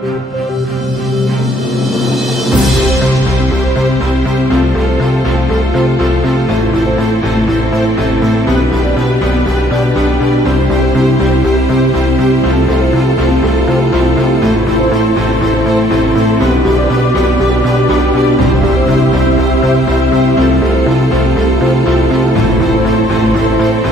Música